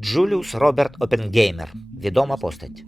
Джуліус Роберт Опенгеймер, відома постать.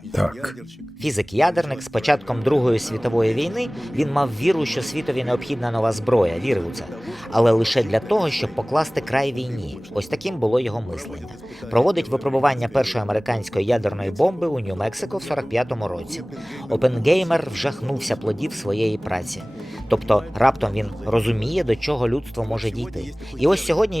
Так, Фізик-ядерник з початком Другої світової війни він мав віру, що світові необхідна нова зброя, вірив у це, але лише для того, щоб покласти край війні. Ось таким було його мислення. Проводить випробування першої американської ядерної бомби у Нью-Мексико в 45-му році. Опенгеймер вжахнувся плодів своєї праці. Тобто раптом він розуміє, до чого людство може дійти. І ось сьогодні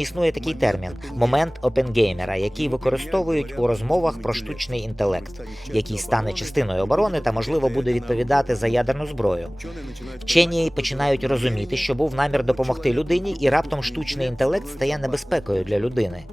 існує такий термін момент Опенгеймера, який використовують у розмовах про штучний інтелект, який стане частиною оборони та, можливо, буде відповідати за ядерну зброю. Вчені починають розуміти, що був намір допомогти людині, і раптом штучний інтелект стає небезпекою для людини.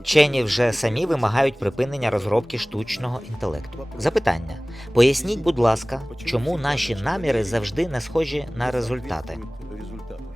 Вчені вже самі вимагають припинення розробки штучного інтелекту. Запитання: поясніть, будь ласка, чому наші наміри завжди не схожі на результати?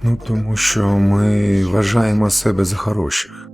ну тому що ми вважаємо себе за хороших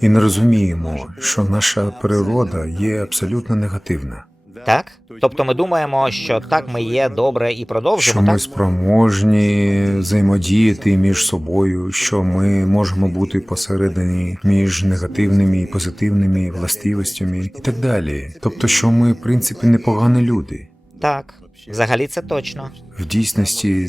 і не розуміємо, що наша природа є абсолютно негативна, Так? Тобто ми думаємо, що так ми є добре і що продовжимо, ми так? спроможні взаємодіяти між собою, що ми можемо бути посередині між негативними і позитивними властивостями і так далі. Тобто, що ми, в принципі, непогані люди. Так, взагалі це точно. В дійсності,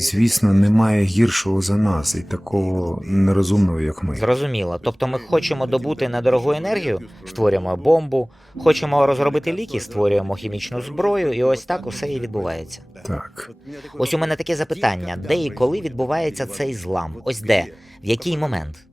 звісно, немає гіршого за нас і такого нерозумного, як ми. Зрозуміло. Тобто ми хочемо добути недорогу енергію, створюємо бомбу, хочемо розробити ліки, створюємо хімічну зброю, і ось так усе і відбувається. Так. Ось у мене таке запитання: де і коли відбувається цей злам? Ось де? В який момент?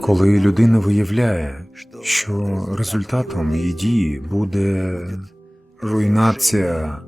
Коли людина виявляє, що результатом її дії буде руйнація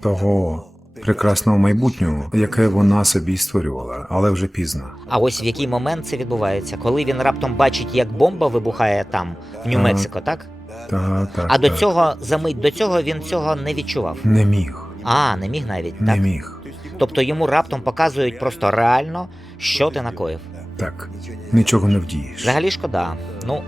того прекрасного майбутнього, яке вона собі створювала, але вже пізно. А ось в який момент це відбувається? Коли він раптом бачить, як бомба вибухає там, в Нью-Мексико, так? Так, так. А до так. цього за мить до цього він цього не відчував. не міг, А, не міг навіть, не так? міг. Тобто йому раптом показують просто реально, що ти накоїв. Так, нічого не вдієш. Взагалі шкода. Ну,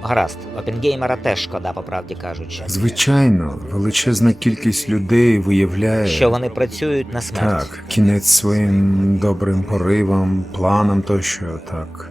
гаразд, Опенгеймера теж шкода, по правді кажучи. Звичайно, величезна кількість людей виявляє, Що вони працюють на смерть. так, кінець своїм добрим поривам, планам тощо, так.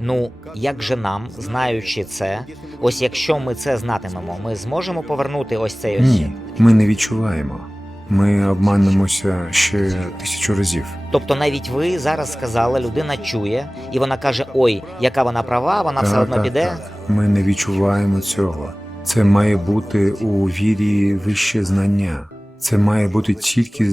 Ну, як же нам, знаючи це, ось якщо ми це знатимемо, ми зможемо повернути ось цей ось. Ні, ми не відчуваємо. Ми обманемося ще тисячу разів. Тобто навіть ви зараз сказали, людина чує, і вона каже: ой, яка вона права, вона все одно піде. так. Ми не відчуваємо цього. Це має бути у вірі вище знання. Це має бути тільки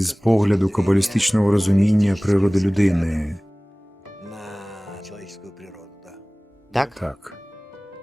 з погляду кабалістичного розуміння природи людини. на человеческую природу. Так? Так,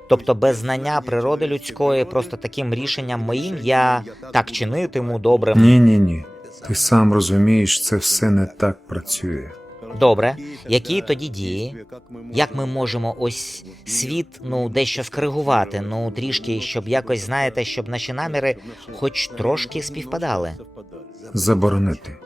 Тобто без знання природи людської, просто таким рішенням моїм я так чинитиму добрим. ні, ні, ні. Ти сам розумієш, це все не так працює. Добре, які тоді дії? Як ми можемо ось світ ну дещо скоригувати, ну трішки, щоб якось знаєте, щоб наші наміри хоч трошки співпадали? Заборонити.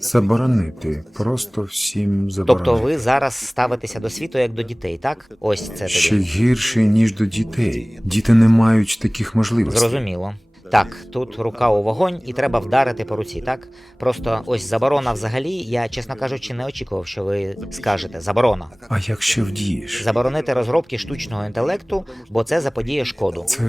Заборонити. Просто всім заборонити. Тобто ви зараз ставитеся до світу як до дітей, так? Ось це Ще тоді. гірше, ніж до дітей. Діти не мають таких можливостей. Зрозуміло. Так, тут рука у вогонь, і треба вдарити по руці, так? Просто ось заборона взагалі, я, чесно кажучи, не очікував, що ви скажете заборона. А якщо вдієш? Заборонити розробки штучного інтелекту, бо це заподіє шкоду. Це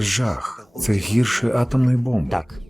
жах. Це гірше атомної бомби. Так.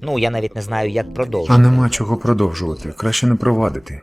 Ну, я навіть не знаю, як А продовжити. нема чого продовжувати. Краще не провадити.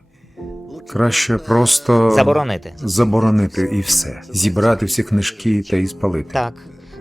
Краще просто Заборонити. заборонити і все. Зібрати всі книжки та і спалити. Так.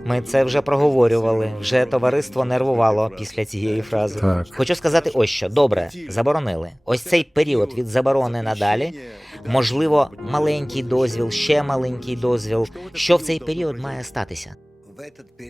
Ми це вже проговорювали. Вже товариство нервувало після цієї фрази. Так. Хочу сказати ось що. Добре, заборонили. Ось цей період від заборони надалі. Можливо, маленький дозвіл, ще маленький дозвіл. Що в цей період має статися?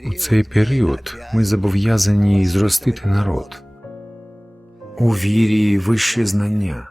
У цей період ми зобов'язані зростити народ у вірі вище знання.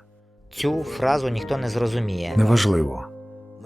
Цю фразу ніхто не зрозуміє. Неважливо.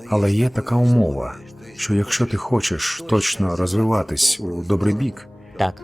Але є така умова, що якщо ти хочеш точно розвиватись у добрий бік, Так,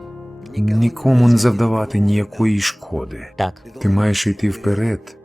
нікому не завдавати ніякої шкоди. так. Ти маєш йти вперед,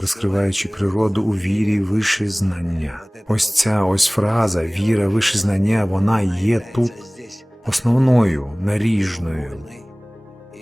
розкриваючи природу у вірі вище знання. Ось ця ось фраза віра вище знання, вона є тут основною, наріжною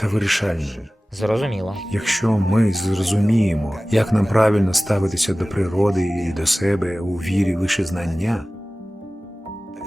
та вирішальною. Зрозуміло. Якщо ми зрозуміємо, як нам правильно ставитися до природи і до себе у вірі вище знання,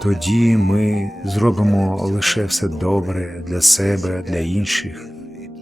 тоді ми зробимо лише все добре для себе, для інших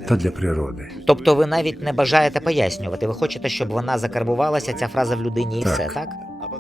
та для природи. Тобто ви навіть не бажаєте пояснювати, ви хочете, щоб вона закарбувалася, ця фраза в людині і Так. все, так?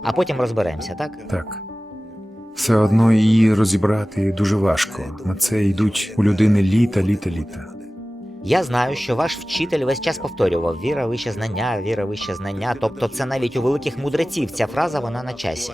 А потім розберемося, так? Так. Все одно її розібрати дуже важко. На це йдуть у людини літа, літа, літа. Я знаю, що ваш вчитель весь час повторював віра вище знання, віра вище знання. Тобто, це навіть у великих мудреців ця фраза вона на часі.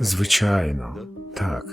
Звичайно, так.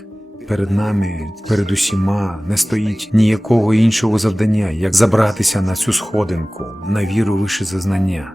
Перед нами, перед усіма, не стоїть ніякого іншого завдання, як забратися на цю сходинку, на віру вище за знання.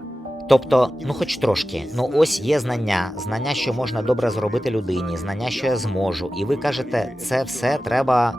Тобто, ну хоч трошки, ну ось є знання, знання, що можна добре зробити людині, знання, що я зможу, і ви кажете, це все треба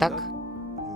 так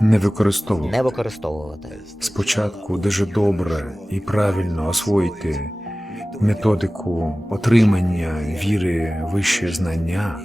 Не використовувати. не використовувати. Спочатку дуже добре і правильно освоїти методику отримання віри вище знання,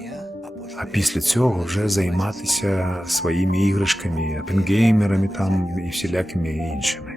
а після цього вже займатися своїми іграшками, пенгеймерами там і всілякими іншими.